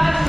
Ah!